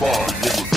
fine.